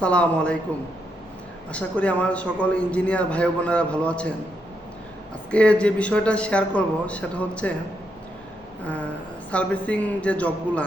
আসসালামু আলাইকুম। আশা করি আমার সকল ইঞ্জিনিয়ার ভাই বোনেরা ভালো আছেন। আজকে যে বিষয়টা শেয়ার করব সেটা হচ্ছে সার্ভিসিং যে জবগুলা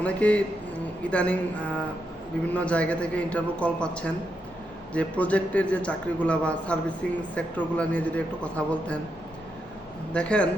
অনেকেই ইদানিং বিভিন্ন জায়গা থেকে ইন্টারভিউ কল পাচ্ছেন যে প্রজেক্টের যে চাকরিগুলা বা সার্ভিসিং সেক্টরগুলো নিয়ে যদি একটু কথা বলতেন। দেখেন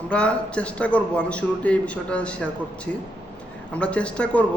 আমরা চেষ্টা করব, আমি শুরুতে এই বিষয়টা শেয়ার করছি। আমরা চেষ্টা করব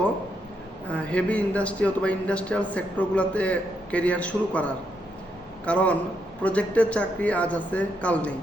হেভি ইন্ডাস্ট্রি অথবা ইন্ডাস্ট্রিয়াল সেক্টরগুলোতে কেরিয়ার শুরু করার। কারণ প্রজেক্টের চাকরি আজ আছে, কাল নেই।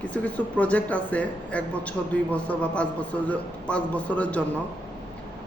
কিছু কিছু প্রজেক্ট আছে, এক বছর, দুই বছর বা পাঁচ বছর, পাঁচ বছরের জন্য।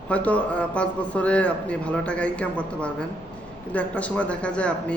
হয়তো পাঁচ বছরে আপনি ভালো টাকা ইনকাম করতে পারবেন। কিন্তু একটা সময় দেখা যায় আপনি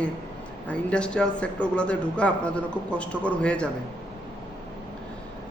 ইন্ডাস্ট্রিয়াল সেক্টরগুলোতে ঢুকা আপনার জন্য খুব কষ্টকর হয়ে যাবে।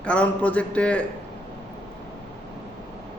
কারণ প্রজেক্টে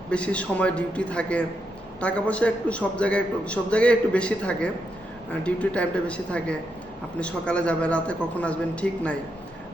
বেশি সময় ডিউটি থাকে টাকা পয়সা একটু সব জায়গায় একটু, সব জায়গায় একটু বেশি থাকে ডিউটি টাইমটা বেশি থাকে। আপনি সকালে যাবেন, রাতে কখন আসবেন ঠিক নাই।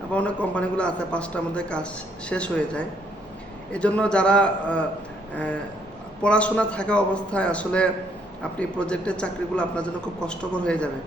আবার অনেক কোম্পানিগুলো আছে, পাঁচটার মধ্যে কাজ শেষ হয়ে যায়। এজন্য যারা পড়াশোনা থাকা অবস্থায় আসলে আপনি প্রজেক্টের চাকরিগুলো আপনার জন্য খুব কষ্টকর হয়ে যাবে।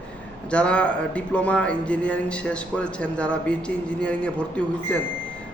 যারা ডিপ্লোমা ইঞ্জিনিয়ারিং শেষ করেছেন, যারা বিটি ইঞ্জিনিয়ারিংয়ে ভর্তি হয়েছেন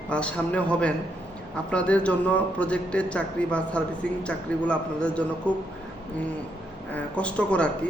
বা সামনে হবেন আপনাদের জন্য প্রজেক্টের চাকরি বা সার্ভিসিং চাকরিগুলো আপনাদের জন্য খুব কষ্টকর আর কি।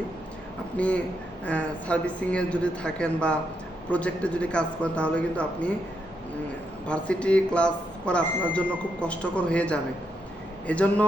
আপনি সার্ভিসিংয়ে যদি থাকেন বা প্রজেক্টে যদি কাজ করেন, তাহলে কিন্তু আপনি ভার্সিটি ক্লাস করা আপনার জন্য খুব কষ্টকর হয়ে যাবে। এজন্য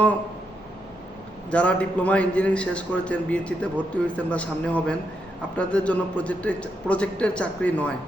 যারা ডিপ্লোমা ইঞ্জিনিয়ারিং শেষ করেছেন বিএসসিতে ভর্তি হয়েছেন বা সামনে হবেন, আপনাদের জন্য প্রজেক্টের প্রজেক্টের চাকরি নয়।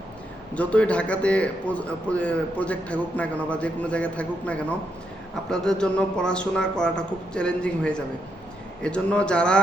যতই ঢাকাতে প্রজেক্ট থাকুক না কেন বা যে কোনো জায়গায় থাকুক না কেন, আপনাদের জন্য পড়াশোনা করাটা খুব চ্যালেঞ্জিং হয়ে যাবে। এজন্য যারা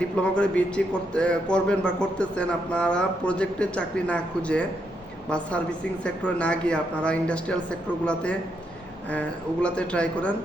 ডিপ্লোমা করে বিএসসি করতে, করবেন বা করতেছেন, আপনারা প্রজেক্টের চাকরি না খুঁজে বা সার্ভিসিং সেক্টরে না গিয়ে আপনারা ইন্ডাস্ট্রিয়াল সেক্টরগুলোতে ওগুলাতে ট্রাই করেন।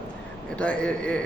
এটা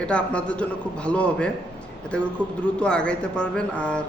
এটা আপনাদের জন্য খুব ভালো হবে। এতে খুব দ্রুত আগাইতে পারবেন আর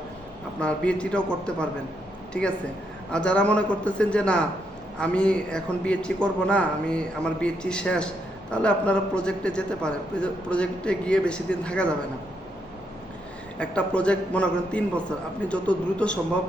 আপনার বিএসসিটাও করতে পারবেন। ঠিক আছে? আর যারা মনে করতেছেন যে না, আমি এখন বিএসসি করব না, আমি, আমার বিএসসি শেষ, তাহলে আপনারা প্রজেক্টে যেতে পারেন। প্রজেক্টে গিয়ে বেশি দিন থাকা যাবে না। একটা প্রজেক্ট মনে করেন তিন বছর, আপনি যত দ্রুত সম্ভব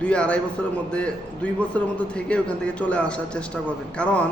দুই আড়াই বছরের মধ্যে, দুই বছরের মধ্যে থেকে ওখান থেকে চলে আসার চেষ্টা করবেন। কারণ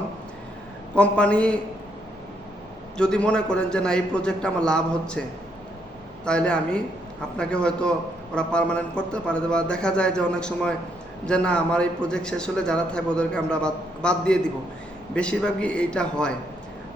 কোম্পানি যদি মনে করেন যে না, এই প্রজেক্টটা আমার লাভ হচ্ছে তাহলে আমি আপনাকে হয়তো ওরা পার্মানেন্ট করতে পারে, বা দেখা যায় যে অনেক সময় যে না, আমার এই প্রজেক্ট শেষ হলে যারা থাকবে ওদেরকে আমরা বাদ বাদ দিয়ে দিব। বেশিরভাগই এইটা হয়।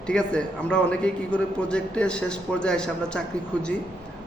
ঠিক আছে? আমরা অনেকেই কী করে প্রজেক্টে শেষ পর্যায়ে এসে আমরা চাকরি খুঁজি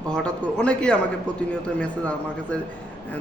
বা হঠাৎ করে অনেকেই আমাকে প্রতিনিয়ত মেসেজ আমার কাছে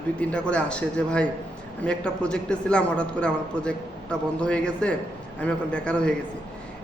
দুই তিনটা করে আসে যে, ভাই, আমি একটা প্রজেক্টে ছিলাম, হঠাৎ করে আমার প্রজেক্টটা বন্ধ হয়ে গেছে, আমি এখন বেকার হয়ে গেছি।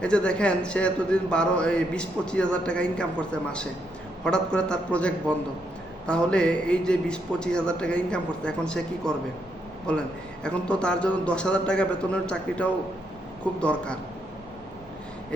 এই যে দেখেন, সে এতদিন বারো, এই বিশ, পঁচিশ হাজার টাকা ইনকাম করছে মাসে। হঠাৎ করে তার প্রজেক্ট বন্ধ। তাহলে এই যে বিশ, পঁচিশ হাজার টাকা ইনকাম করছে, এখন সে কি করবে? বলেন, এখন তো তার জন্য দশ হাজার টাকা বেতনের চাকরিটাও খুব দরকার।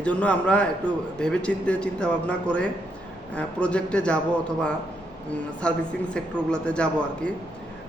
এজন্য আমরা একটু ভেবে চিন্তে চিন্তা ভাবনা করে প্রজেক্টে যাব অথবা সার্ভিসিং সেক্টরগুলোতে যাব আর কি।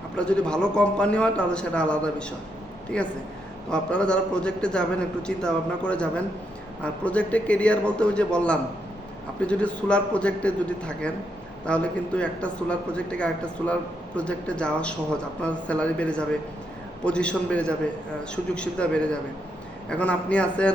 আপনার যদি ভালো কোম্পানি হয়, তাহলে সেটা আলাদা বিষয়, ঠিক আছে? তো আপনারা যারা প্রজেক্টে যাবেন, একটু চিন্তা ভাবনা করে যাবেন। আর প্রজেক্টে কেরিয়ার বলতে ওই যে বললাম, আপনি যদি সোলার প্রজেক্টে যদি থাকেন তাহলে কিন্তু একটা সোলার প্রজেক্ট থেকে আরেকটা সোলার প্রজেক্টে যাওয়া সহজ। আপনার স্যালারি বেড়ে যাবে পজিশন বেড়ে যাবে সুযোগ সুবিধা বেড়ে যাবে। এখন আপনি আছেন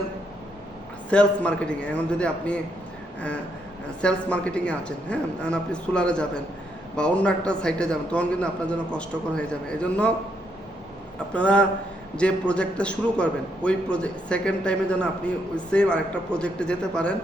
সেলস মার্কেটিংয়ে এখন যদি আপনি সেলস মার্কেটিংয়ে আছেন হ্যাঁ এখন আপনি সোলারে যাবেন বা অন্য একটা সাইটে যাবেন, তখন কিন্তু আপনার জন্য কষ্টকর হয়ে যাবে। এই জন্য আপনারা যে প্রজেক্টটা শুরু করবেন, ওই প্রজেক্ট সেকেন্ড টাইমে যেন আপনি ওই সেম আরেকটা প্রজেক্টে যেতে পারেন,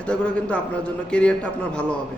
এতে করে কিন্তু আপনার জন্য কেরিয়ারটা আপনার ভালো হবে।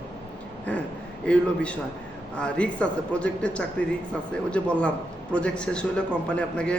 হ্যাঁ এই হলো বিষয়। আর রিক্স আছে প্রজেক্টের চাকরি রিক্স আছে। ওই যে বললাম প্রজেক্ট শেষ হলে কোম্পানি আপনাকে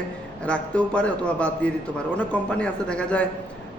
রাখতেও পারে অথবা বাদ দিয়ে দিতে পারে। অনেক কোম্পানি আছে, দেখা যায়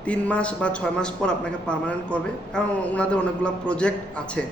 তিন মাস বা ছয় মাস পর আপনাকে পার্মানেন্ট করবে। কারণ ওনাদের অনেকগুলো প্রজেক্ট আছে।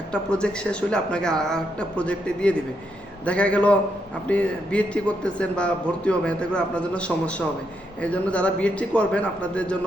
একটা প্রজেক্ট শেষ হলে আপনাকে আরেকটা প্রজেক্টে দিয়ে দিবে। দেখা গেল আপনি বিএসসি করতেছেন বা ভর্তি হবেন, এতে করে আপনার জন্য সমস্যা হবে। এই জন্য যারা বিএসসি করবেন, আপনাদের জন্য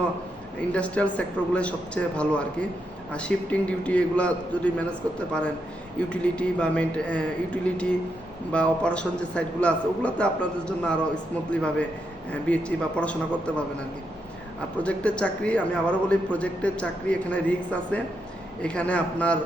ইন্ডাস্ট্রিয়াল সেক্টরগুলোই সবচেয়ে ভালো আর কি। আর শিফটিং ডিউটি এগুলো যদি ম্যানেজ করতে পারেন ইউটিলিটি বা মেনটে ইউটিলিটি বা অপারেশন যে সাইটগুলো আছে, ওগুলোতে আপনাদের জন্য আরও স্মুথলিভাবে বিএসসি বা পড়াশোনা করতে পারবেন আর কি। আর প্রজেক্টের চাকরি, আমি আবারও বলি প্রজেক্টের চাকরি, এখানে রিস্ক আছে। এখানে আপনার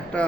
একটা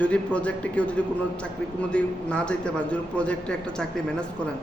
যদি প্রজেক্টে কেউ যদি কোনো চাকরি কোনো দিন না যেতে পারেন যদি প্রজেক্টে একটা চাকরি ম্যানেজ করেন,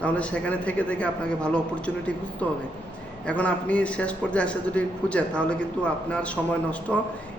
তাহলে সেখানে থেকে থেকে আপনাকে ভালো অপরচুনিটি খুঁজতে হবে। এখন আপনি শেষ পর্যায়ে এসে যদি খুঁজেন তাহলে কিন্তু আপনার সময় নষ্ট।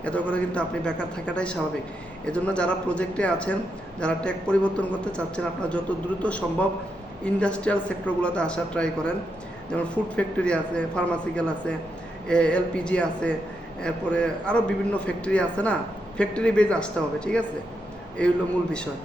এত করে কিন্তু আপনি বেকার থাকাটাই স্বাভাবিক। এজন্য যারা প্রজেক্টে আছেন, যারা টেক পরিবর্তন করতে চাচ্ছেন, আপনারা যত দ্রুত সম্ভব ইন্ডাস্ট্রিয়াল সেক্টরগুলোতে আসার ট্রাই করেন। যেমন ফুড ফ্যাক্টরি আছে ফার্মাসিক্যাল আছে এলপিজি আছে, এরপরে আরও বিভিন্ন ফ্যাক্টরি আছে না? ফ্যাক্টরি বেজ আসতে হবে, ঠিক আছে? এই হলো মূল বিষয়।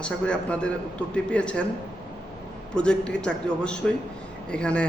আশা করি আপনাদের উত্তরটি পেয়েছেন। প্রজেক্টে চাকরি অবশ্যই। এখানে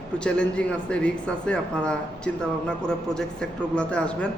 একটু চ্যালেঞ্জিং আছে রিস্ক আছে, আপনারা চিন্তা ভাবনা করে প্রজেক্ট সেক্টরগুলোতে আসবেন।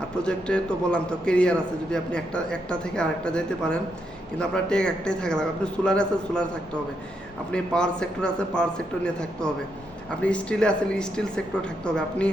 আর প্রজেক্টে তো বললাম তো কেরিয়ার আছে, যদি আপনি একটা একটা থেকে আরেকটা যেতে পারেন, কিন্তু আপনার টেক একটাই থাকা লাগবে। আপনি সোলার আছে সোলার থাকতে হবে। আপনি পাওয়ার সেক্টর আছে পাওয়ার সেক্টর নিয়ে থাকতে হবে। আপনি স্টিলে আছেন স্টিল সেক্টর থাকতে হবে। আপনি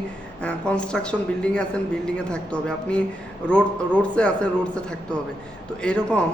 কনস্ট্রাকশন বিল্ডিংয়ে আছেন বিল্ডিংয়ে থাকতে হবে। আপনি রোড রোডসে আছেন রোডসে থাকতে হবে। তো এরকম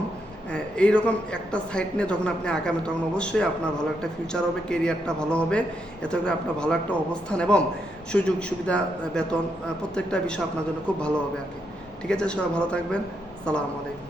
আহ, এইরকম একটা সাইট নিয়ে যখন আপনি আগামী তখন অবশ্যই আপনার ভালো একটা ফিউচার হবে কেরিয়ারটা ভালো হবে। এতে করে আপনার ভালো একটা অবস্থান এবং সুযোগ সুবিধা বেতন প্রত্যেকটা বিষয় আপনার জন্য খুব ভালো হবে আর কি। ঠিক আছে সবাই ভালো থাকবেন। সালাম আলাইকুম।